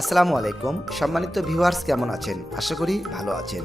আসসালামু আলাইকুম। সম্মানিত ভিউয়ার্স, কেমন আছেন? আশা করি ভালো আছেন।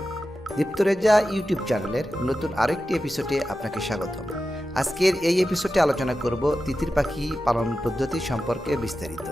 দীপ্তরেজা ইউটিউব চ্যানেলের নতুন আরেকটি এপিসোডে আপনাকে স্বাগতম। আজকের এই এপিসোডে আলোচনা করব তিতির পাখি পালন পদ্ধতি সম্পর্কে বিস্তারিত।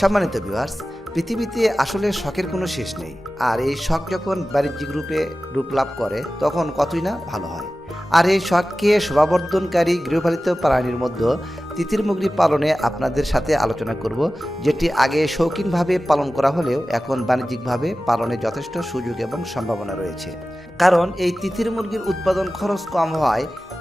সম্মানিত ভিউয়ার্স, পৃথিবীতে আসলে শখের কোনো শেষ নেই। আর এই শখ যখন বাণিজ্যিক রূপে রূপ লাভ করে, তখন কতই না ভালো হয়। আর এই শখকে শোভাবর্ধনকারী গৃহপালিত প্রাণীর মধ্যে তিতির মুগরি পালনে আপনাদের সাথে আলোচনা করব, যেটি আগে শৌখিনভাবে পালন করা হলেও এখন বাণিজ্যিকভাবে পালনে যথেষ্ট সুযোগ এবং সম্ভাবনা রয়েছে। কারণ এই তিতির মুরগির উৎপাদন খরচ কম হওয়ায়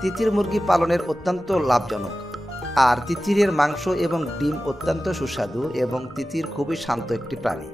তিতির মুরগি পালনের অত্যন্ত লাভজনক। আর তিতিরের মাংস এবং ডিম অত্যন্ত সুস্বাদু এবং তিতির খুবই শান্ত একটি প্রাণী।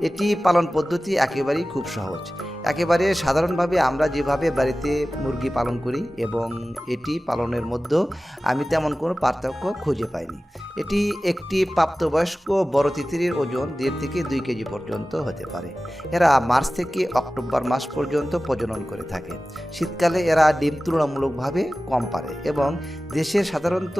এটি পালন পদ্ধতি একেবারেই খুব সহজ। একেবারে সাধারণভাবে আমরা যেভাবে বাড়িতে মুরগি পালন করি এবং এটি পালনের মধ্যেও আমি তেমন কোনো পার্থক্য খুঁজে পাইনি। এটি একটি প্রাপ্তবয়স্ক বড় তিতিরের ওজন দেড় থেকে দুই কেজি পর্যন্ত হতে পারে। এরা মার্চ থেকে অক্টোবর মাস পর্যন্ত প্রজনন করে থাকে। শীতকালে এরা ডিম তুলনামূলকভাবে কম পারে এবং দেশে সাধারণত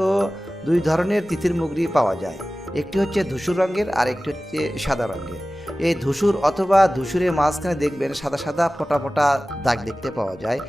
দুই ধরনের তিথির মুগরি পাওয়া যায়। একটি হচ্ছে ধূসর রঙের আর একটি হচ্ছে সাদা রঙের। এই ধূসর অথবা ধূসরের মাঝখানে দেখবেন সাদা সাদা ফোটা ফোটা দাগ দেখতে পাওয়া যায়।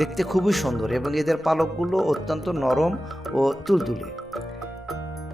দেখতে খুবই সুন্দর এবং এদের পালকগুলো অত্যন্ত নরম ও তুলতুলে।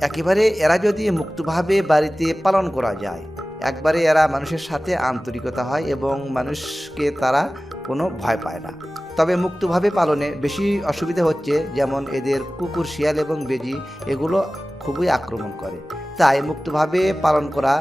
একেবারে এরা যদি মুক্তভাবে বাড়িতে পালন করা যায়, একবারে এরা মানুষের সাথে আন্তরিকতা হয় এবং মানুষকে তারা কোনো ভয় পায় না। তবে মুক্তভাবে পালনে বেশি অসুবিধা হচ্ছে যেমন এদের কুকুর, শিয়াল এবং বেজি এগুলো খুবই আক্রমণ করে। তাই মুক্তভাবে পালন করা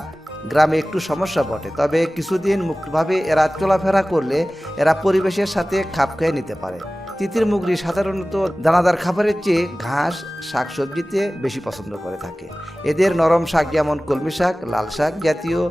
গ্রামে একটু সমস্যা বটে। তবে কিছুদিন মুক্তভাবে এরা চলাফেরা করলে এরা পরিবেশের সাথে খাপ খেয়ে নিতে পারে। তিতির মুগরি সাধারণত দানাদার খাবারের চেয়ে ঘাস শাক সবজিতে বেশি পছন্দ করে থাকে। এদের নরম শাক যেমন কলমি শাক, লাল শাক জাতীয়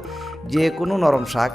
যে কোনো নরম শাক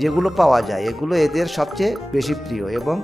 যেগুলো পাওয়া যায়, এগুলো এদের সবচেয়ে বেশি প্রিয় এবং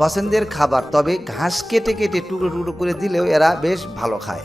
পছন্দের খাবার। তবে ঘাস কেটে কেটে টুকরো টুকরো করে দিলেও এরা বেশ ভালো খায়।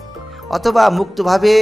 অথবা মুক্তভাবে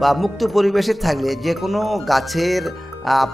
বা মুক্ত পরিবেশে থাকলে যে কোনো গাছের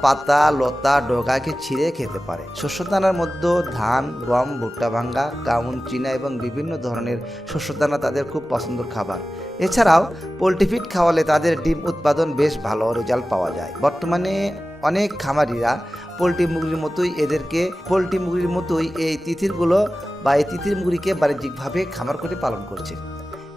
পাতা, লতা, ডগাকে ছিঁড়ে খেতে পারে। শস্যদানার মধ্যে ধান, গম, ভুট্টা ভাঙ্গা কাউন চিনা এবং বিভিন্ন ধরনের শস্যদানা তাদের খুব পছন্দের খাবার। এছাড়াও পোলট্রি ফিড খাওয়ালে তাদের ডিম উৎপাদন বেশ ভালো রেজাল্ট পাওয়া যায়। বর্তমানে অনেক খামারিরা পোলট্রি মুরগির মতোই এদেরকে, পোলট্রি মুরগির মতোই এই তিথিরগুলো বা এই তিথির মুরগিকে বাণিজ্যিকভাবে খামার করে পালন করছে।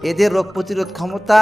এদের রোগ প্রতিরোধ ক্ষমতা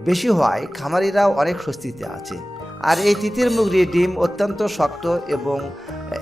বেশি হওয়ায় খামারিরাও অনেক স্বস্তিতে আছে। আর এই তিতির মুরগির ডিম অত্যন্ত শক্ত এবং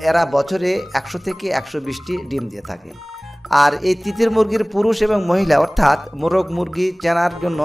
এরা বছরে একশো থেকে একশো বিশটি ডিম দিয়ে থাকে। আর এই তিতির মুরগির পুরুষ এবং মহিলা, অর্থাৎ মোরগ মুরগি চেনার জন্য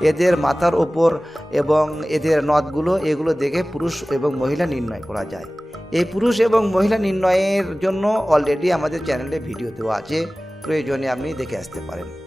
এদের মাথার ওপর এবং এদের নদগুলো, এগুলো দেখে পুরুষ এবং মহিলা নির্ণয় করা যায়। এই পুরুষ এবং মহিলা নির্ণয়ের জন্য অলরেডি আমাদের চ্যানেলে ভিডিও দেওয়া আছে। প্রয়োজনে আপনি দেখে আসতে পারেন।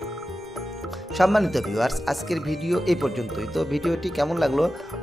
সম্মানিত ভিউয়ার্স আজকের ভিডিও এই পর্যন্তই। তো ভিডিওটি কেমন লাগল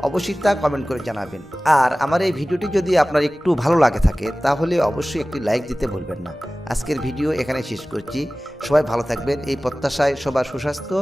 অবশ্যই তা কমেন্ট করে জানাবেন। আর আমার এই ভিডিওটি যদি আপনার একটু ভালো লাগে থাকে, তাহলে অবশ্যই একটি লাইক দিতে ভুলবেন না। আজকের ভিডিও এখানে শেষ করছি। সবাই ভালো থাকবেন। এই প্রত্যাশায় সবার সুস্বাস্থ্য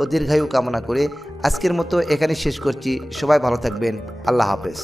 ও দীর্ঘায়ু কামনা করে আজকের মতো এখানে শেষ করছি। সবাই ভালো থাকবেন। আল্লাহ হাফেজ।